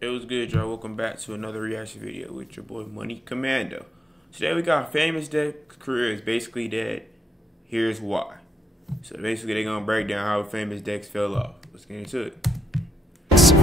It was good, y'all. Welcome back to another reaction video with your boy Money Kamando. Today we got Famous Dex career is basically dead. Here's why. So basically they're gonna break down how Famous Dex fell off. Let's get into it.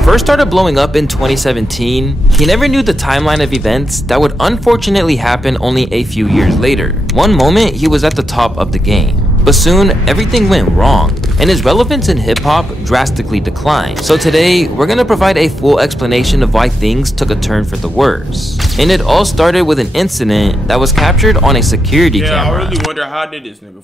First started blowing up in 2017, he never knew the timeline of events that would unfortunately happen only a few years later. One moment he was at the top of the game, but soon everything went wrong and his relevance in hip hop drastically declined. So today, we're gonna provide a full explanation of why things took a turn for the worse. And it all started with an incident that was captured on a security yeah, camera. I really wonder how did this nigga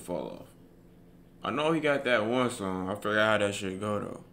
fall off? I know he got that one song. I forgot how that shit go though.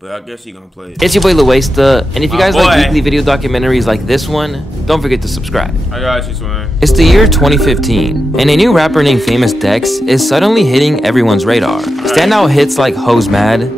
But I guess he gonna play it. It's your boy Luesta, and if you My guys like weekly video documentaries like this one, don't forget to subscribe. I got you, Swin. It's the year 2015, and a new rapper named Famous Dex is suddenly hitting everyone's radar. Standout hits like Hoes Mad,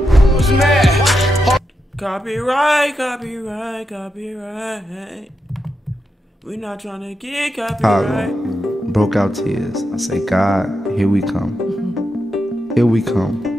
Copyright, copyright, copyright. We're not trying to get I copyright. broke out tears. I say, God, here we come. Here we come.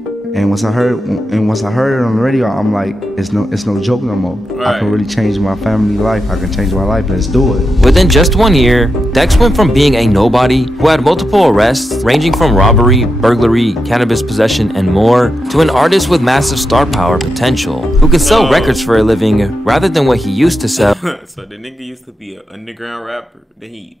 And once I heard, and once I heard it on the radio, I'm like, it's no, it's no joke no more. I can really change my family life. I can change my life. Let's do it. Within just one year, Dex went from being a nobody who had multiple arrests ranging from robbery, burglary, cannabis possession, and more, to an artist with massive star power potential who can sell Oh. records for a living rather than what he used to sell. so the nigga used to be an underground rapper. Then he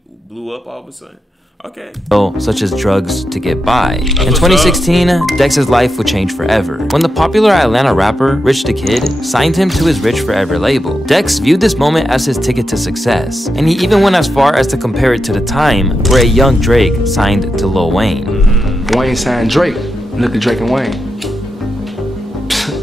blew up all of a sudden. Okay. Oh, such as drugs to get by. In 2016, Dex's life would change forever when the popular Atlanta rapper Rich the Kid signed him to his Rich Forever label. Dex viewed this moment as his ticket to success, and he even went as far as to compare it to the time where a young Drake signed to Lil Wayne. Mm-hmm. Wayne signed Drake. Look at Drake and Wayne.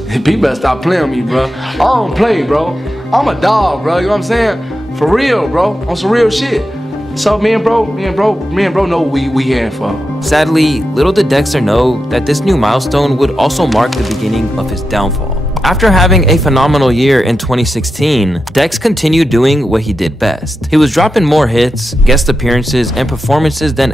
People better stop playing with me, bro. I don't play, bro. I'm a dog, bro. You know what I'm saying? For real, bro. On some real shit. So me and bro, me and bro, me and bro know we we here for. Sadly, little did Dexter know that this new milestone would also mark the beginning of his downfall. After having a phenomenal year in 2016, Dex continued doing what he did best. He was dropping more hits, guest appearances, and performances than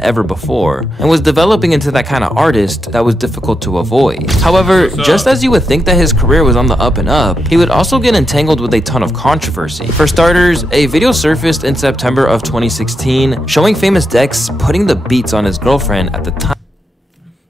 ever before, and was developing into that kind of artist that was difficult to avoid. However, just as you would think that his career was on the up and up, he would also get entangled with a ton of controversy. For starters, a video surfaced in September of 2016 showing famous Dex putting the beats on his girlfriend at the time.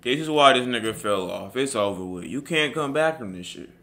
This is why this nigga fell off. It's over with. You can't come back from this shit.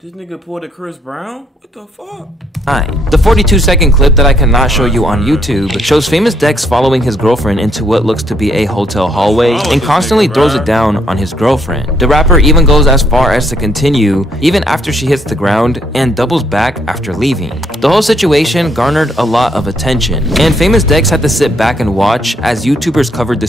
This nigga pulled a Chris Brown? What the fuck? time. The 42 second clip that I cannot show you on YouTube shows famous Dex following his girlfriend into what looks to be a hotel hallway and constantly throws it down on his girlfriend. The rapper even goes as far as to continue even after she hits the ground and doubles back after leaving. The whole situation garnered a lot of attention and famous Dex had to sit back and watch as YouTubers covered the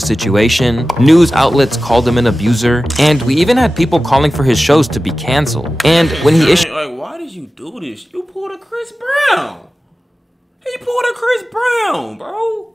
situation, news outlets called him an abuser, and we even had people calling for his shows to be canceled. And when he issued Like, why did you do this? You pulled a Chris Brown. He pulled a Chris Brown, bro.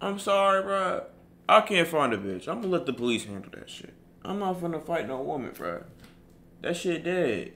I'm sorry, bro. I can't find a bitch. I'm gonna let the police handle that shit. I'm not gonna fight no woman, bro. That shit dead.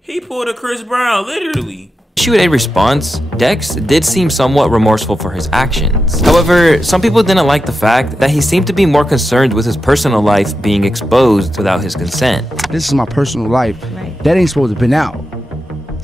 He pulled a Chris Brown, literally. Issued a response, Dex did seem somewhat remorseful for his actions. However, some people didn't like the fact that he seemed to be more concerned with his personal life being exposed without his consent. This is my personal life. That ain't supposed to have been out.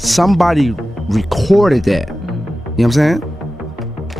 Somebody recorded that. You know what I'm saying?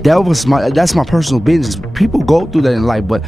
That was my. That's my personal business. People go through that in life, but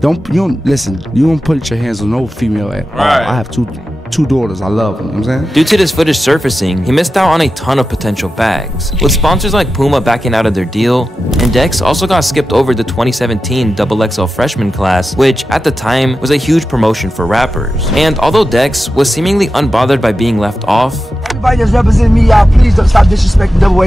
don't you don't listen. You don't put your hands on no female at all. Right. I have two two daughters. I love them. You know what I'm saying? Due to this footage surfacing, he missed out on a ton of potential bags, with sponsors like Puma backing out of their deal, and Dex also got skipped over the 2017 XXL freshman class, which at the time was a huge promotion for rappers. And although Dex was seemingly unbothered by being left off, Everybody that's representing me, y'all, please don't stop disrespecting Double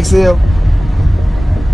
XL.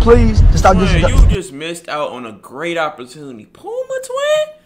Please, just stop Man, disrespecting. you just missed out on a great opportunity. Puma twin?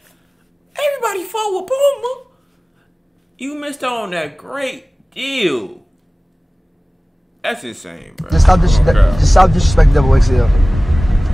Everybody fought with Puma. You missed out on that great deal. That's insane, bro. Just stop, disrespect, Oh, just stop disrespecting Double XL.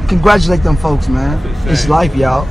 Congratulate them folks, man. It's life, y'all.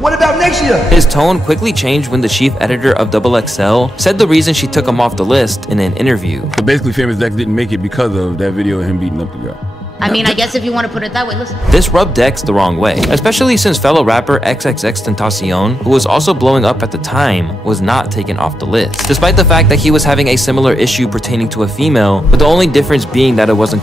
What about next year? His tone quickly changed when the chief editor of XXL said the reason she took him off the list in an interview. So basically, Famous Dex didn't make it because of that video of him beating up the girl. I mean, I guess if you want to put it that way, listen. This rubbed Dex the wrong way, especially since fellow rapper XXXTentacion, who was also blowing up at the time, was not taken off the list, despite the fact that he was having a similar issue pertaining to a female, with the only difference being that it wasn't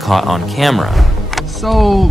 caught on camera. So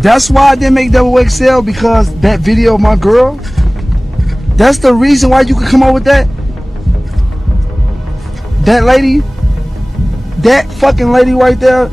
that's why I didn't make double XL because that video of my girl. That's the reason why you could come up with that. That lady, that fucking lady right there,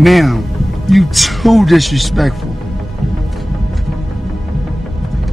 ma'am, you too disrespectful.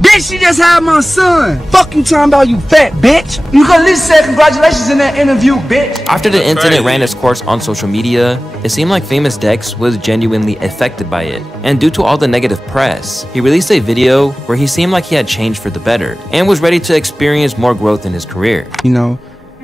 Bitch, she just had my son. Fuck you talking about you fat bitch. You could at least say congratulations in that interview, bitch. After the incident ran its course on social media, it seemed like Famous Dex was genuinely affected by it. And due to all the negative press, he released a video where he seemed like he had changed for the better and was ready to experience more growth in his career. you know,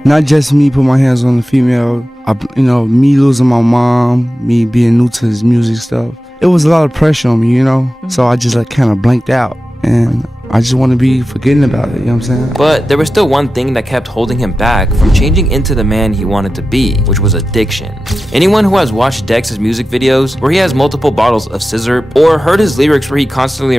not just me put my hands on the female. I, you know, me losing my mom, me being new to this music stuff. It was a lot of pressure on me, you know. So I just like kind of blanked out, and I just want to be forgetting about it. You know what I'm saying? But there was still one thing that kept holding him back from changing into the man he wanted to be, which was addiction. Anyone who has watched Dex's music videos, where he has multiple bottles of scissor, or heard his lyrics where he constantly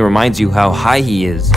reminds you how high he is,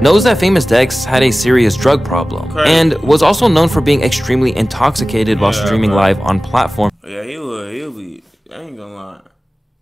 knows that Famous Dex had a serious drug problem, Crazy. and was also known for being extremely intoxicated while Yeah, streaming bro. live on platform. Yeah, he would. He'll be. I ain't gonna lie.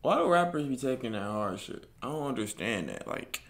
Why do rappers be taking that hard shit? I don't understand that. Like,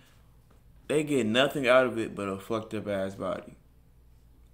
they get nothing out of it but a fucked up ass body.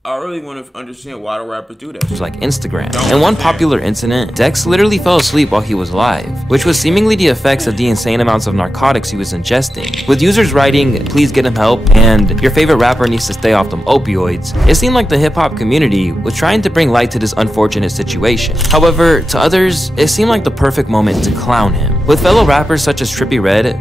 I really want to understand why the rappers do that. like Instagram. In one popular incident, Dex literally fell asleep while he was live, which was seemingly the effects of the insane amounts of narcotics he was ingesting. With users writing, please get him help, and your favorite rapper needs to stay off them opioids, it seemed like the hip hop community was trying to bring light to this unfortunate situation. However, to others, it seemed like the perfect moment to clown him, with fellow rappers such as Trippie Redd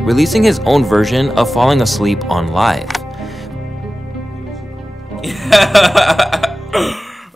releasing his own version of falling asleep on live.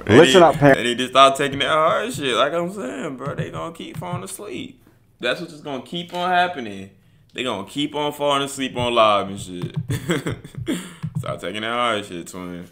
They Listen need- up, Pat. They need to stop taking that hard shit. Like I'm saying, bro, they gonna keep falling asleep. That's what's just gonna keep on happening. They gonna keep on falling asleep on live and shit. stop taking that hard shit, twin.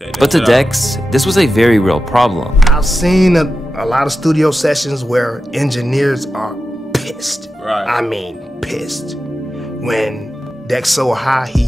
Okay, But to that's it out. Dex, this was a very real problem. I've seen a, a lot of studio sessions where engineers are pissed. Right. I mean, pissed. When Dex so high, he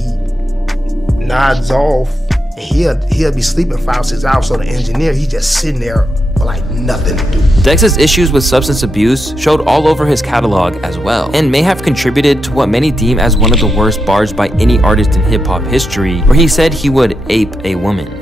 nods off. And he'll he'll be sleeping five six hours. So the engineer, he just sitting there with like nothing to do. Dex's issues with substance abuse showed all over his catalog as well, and may have contributed to what many deem as one of the worst bars by any artist in hip hop history, where he said he would ape a woman.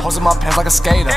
Hoes in my pants like a skater.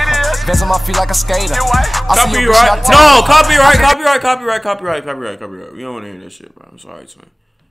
Vans on my feet like a skater. I see you bitch, Copyright. No, copyright, copyright, copyright, copyright, copyright, copyright. We don't want to hear that shit, bro. I'm sorry, twin.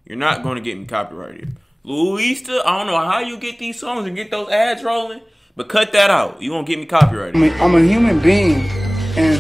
You're not going to get me copyrighted. Luista, I don't know how you get these songs and get those ads rolling, but cut that out. You won't get me copyrighted. I mean, I'm a human being, and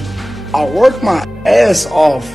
I work my ass off,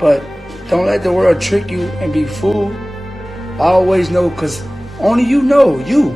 but don't let the world trick you and be fooled. I always know, cause only you know you,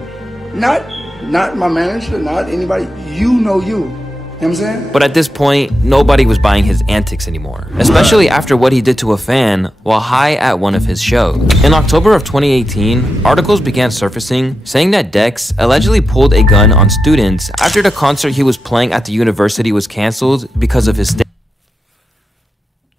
not not my manager, not anybody. You know you. You know what I'm saying? But at this point, nobody was buying his antics anymore, especially after what he did to a fan while high at one of his shows. In October of 2018, articles began surfacing saying that Dex allegedly pulled a gun on students after the concert he was playing at the university was canceled because of his sta-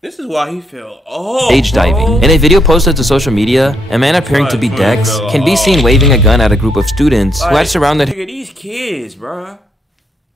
This is why he fell. Oh, stage diving. In a video posted to social media, a man appearing to be Dex can be seen waving a gun at a group of students who had surrounded Nigga, these kids, bruh.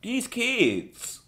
These kids.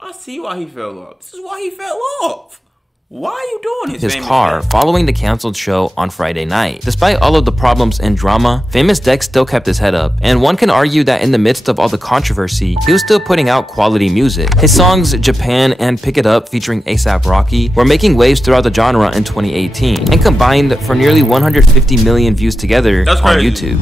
I see why he fell off. This is why he fell off. Why are you doing this? his car following the canceled show on Friday night. Despite all of the problems and drama, Famous Dex still kept his head up, and one can argue that in the midst of all the controversy, he was still putting out quality music. His songs Japan and Pick It Up featuring ASAP Rocky were making waves throughout the genre in 2018, and combined for nearly 150 million views together That's on crazy. YouTube.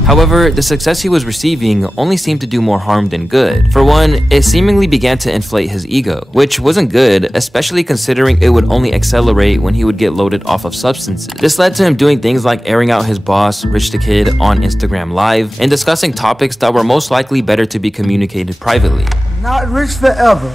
However, the success he was receiving only seemed to do more harm than good. For one, it seemingly began to inflate his ego, which wasn't good, especially considering it would only accelerate when he would get loaded off of substances. This led to him doing things like airing out his boss, Rich the Kid, on Instagram Live, and discussing topics that were most likely better to be communicated privately. Not rich forever.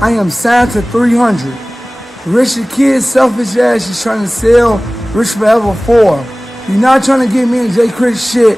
I am signed to 300. Rich the kid, selfish ass is trying to sell Rich Forever 4. You're not trying to get me and Jay Critch shit.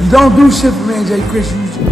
You don't do shit for me and Jay Critch.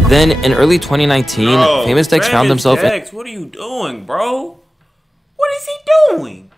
Then, in early 2019, No, Famous Dex found Famous himself in Dex, what are you doing, bro? What is he doing?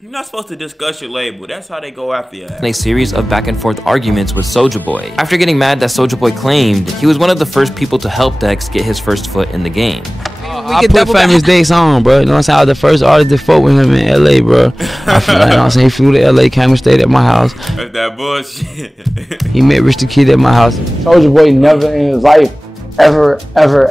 You're not supposed to discuss your label. That's how they go after you. in a series of back and forth arguments with Soulja Boy. After getting mad that Soulja Boy claimed he was one of the first people to help Dex get his first foot in the game. Uh, I put Famous Dex on, bro. You know what I'm saying? I was the first artist to fuck with him in LA, bro. I flew, you know what I'm saying? He flew to LA, came and stayed at my house. That's that bullshit. He met Rich the Kid at my house. Soulja Boy never in his life ever, ever,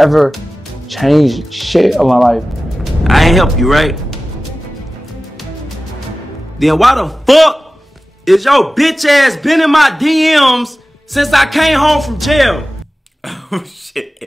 ever changed shit of my life. I ain't help you, right? Then why the fuck is your bitch ass been in my DMs since I came home from jail? oh shit.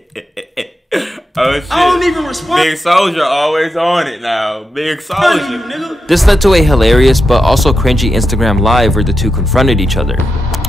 Oh shit. I don't even respond. Big Soldier always on it now. Big Soldier. This led to a hilarious but also cringy Instagram live where the two confronted each other.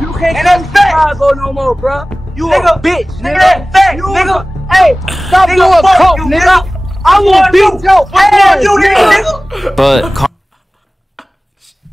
You can't and that's Chicago no more, bro. You nigga, a bitch, nigga. That fact, nigga. Hey, stop You a coke, nigga. I want to beat your ass, you nigga. But com-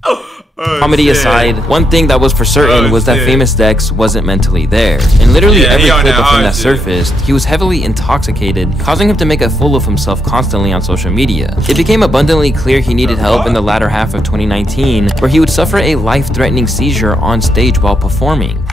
oh, comedy shit. aside, one thing that was for certain Oh, was that shit. Famous Dex wasn't mentally there. In literally Yeah, every clip that of him that shit. surfaced, he was heavily intoxicated, causing him to make a fool of himself constantly on social media. It became abundantly clear he needed help in the latter half of 2019, where he would suffer a life-threatening seizure on stage while performing.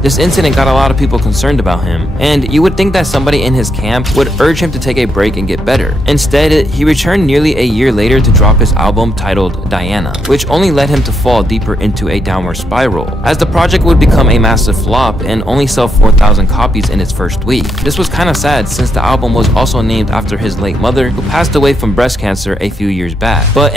This incident got a lot of people concerned about him, and you would think that somebody in his camp would urge him to take a break and get better. Instead, he returned nearly a year later to drop his album titled Diana, which only led him to fall deeper into a downward spiral, as the project would become a massive flop and only sell 4,000 copies in its first week. This was kinda sad since the album was also named after his late mother, who passed away from breast cancer a few years back. But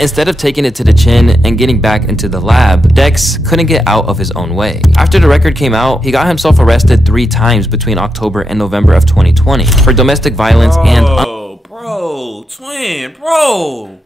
instead of taking it to the chin and getting back into the lab, Dex couldn't get out of his own way. After the record came out, he got himself arrested three times between October and November of 2020 for domestic violence and un- Bro, bro, twin, bro.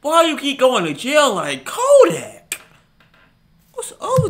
Why you keep going to jail like Kodak? What's up with these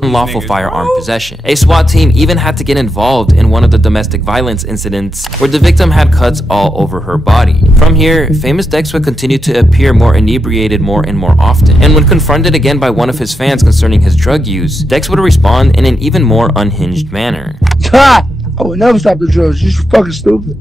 unlawful firearm possession. A SWAT team even had to get involved in one of the domestic violence incidents where the victim had cuts all over her body. From here, famous Dex would continue to appear more inebriated more and more often. And when confronted again by one of his fans concerning his drug use, Dex would respond in an even more unhinged manner. Ha! I would never stop the drugs. You're fucking stupid.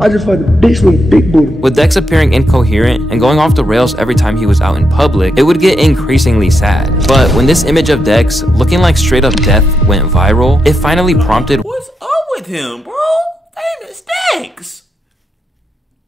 I just fucked a bitch with a big booty. With Dex appearing incoherent and going off the rails every time he was out in public, it would get increasingly sad. But when this image of Dex, looking like straight up death, went viral, it finally prompted What's up with him, bro?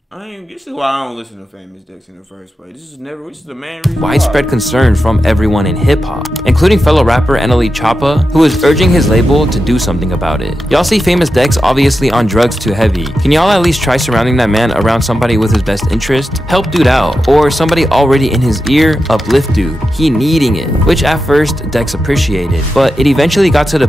I ain't. This is why I don't listen to Famous Dex in the first place. This is never. This is the main reason. why. widespread concern from everyone in hip hop, including fellow rapper NLE Choppa, who is urging his label to do something about it. Y'all see Famous Dex obviously on drugs too heavy. Can y'all at least try surrounding that man around somebody with his best interest? Help dude out. Or somebody already in his ear, uplift dude. He needing it. Which at first Dex appreciated, but it eventually got to the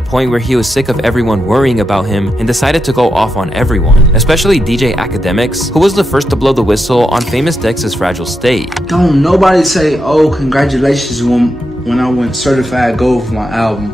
point where he was sick of everyone worrying about him and decided to go off on everyone, especially DJ Akademiks, who was the first to blow the whistle on Famous Dex's fragile state. Don't nobody say, oh, congratulations when, when I went certified gold for my album.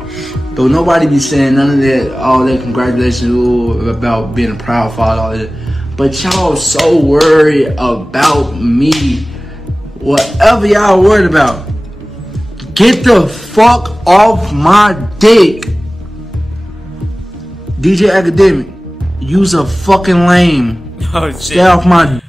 Don't nobody be saying none of that, all that congratulations ooh, about being a proud father, all that. But y'all so worried about me. Whatever y'all worried about, get the fuck off my dick. DJ Academic, use a fucking lame. Oh shit. Stay off my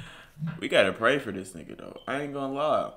We gotta pray for this nigga though. I ain't gonna lie.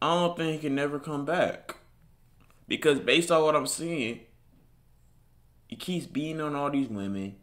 I don't think he can never come back. Because based on what I'm seeing, he keeps beating on all these women.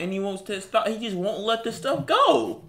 And he wants to stop he just won't let this stuff go.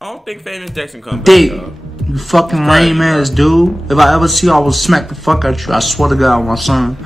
I don't think Famous Jackson come back Dude. You fucking lame ass dude. If I ever see you, I will smack the fuck out of you. I swear to God, my son.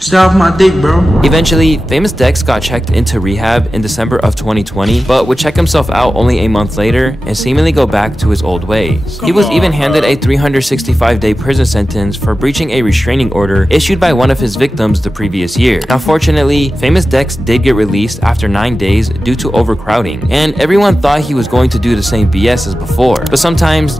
Stay off my dick, bro. Eventually, Famous Dex got checked into rehab in December of 2020, but would check himself out only a month later and seemingly go back to his old ways. he was even handed a 365 day prison sentence for breaching a restraining order issued by one of his victims the previous year. Now, fortunately, Famous Dex did get released after 9 days due to overcrowding, and everyone thought he was going to do the same BS as before. But sometimes,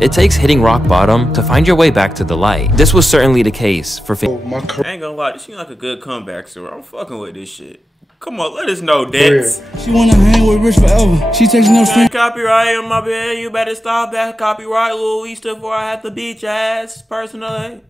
it takes hitting rock bottom to find your way back to the light. This was certainly the case for Famous. Oh, I ain't gonna lie, this seems like a good comeback story. I'm fucking with this shit. Come on, let us know, Dex. She wanna hang with Rich forever. She texting no friend. Copyright on my bed. You better stop that copyright, Easter, before I have to beat your ass personally.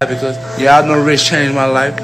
Because yeah, I know Rich changed my life.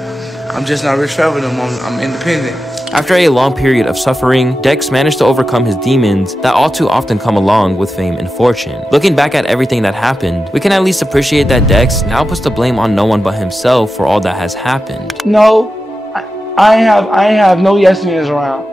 I'm just not Rich forever no more. I'm independent. After a long period of suffering, Dex managed to overcome his demons that all too often come along with fame and fortune. Looking back at everything that happened, we can at least appreciate that Dex now puts the blame on no one but himself for all that has happened. No, I, I have I have no yes men's around.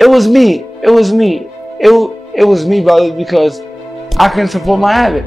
It was me. It was me. It it was me, brother, because I can support my habit.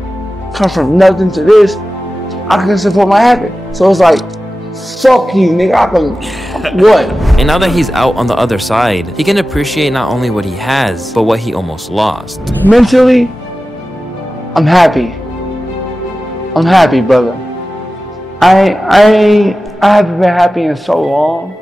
Come from nothing to this, I can support my habit. So it's like, fuck you, nigga. I can what? And now that he's out on the other side, he can appreciate not only what he has, but what he almost lost. Mentally, I'm happy. I'm happy, brother. I I I haven't been happy in so long.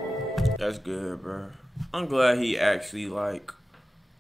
That's good, bro. I'm glad he actually like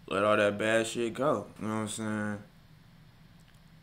let all that bad shit go. You know what I'm saying?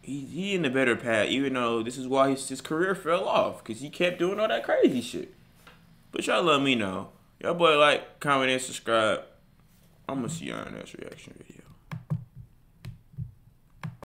He he in a better path, even though this is why his, his career fell off, cause he kept doing all that crazy shit. But y'all let me know. Y'all boy like, comment, and subscribe. I'm gonna see y'all in the next reaction video.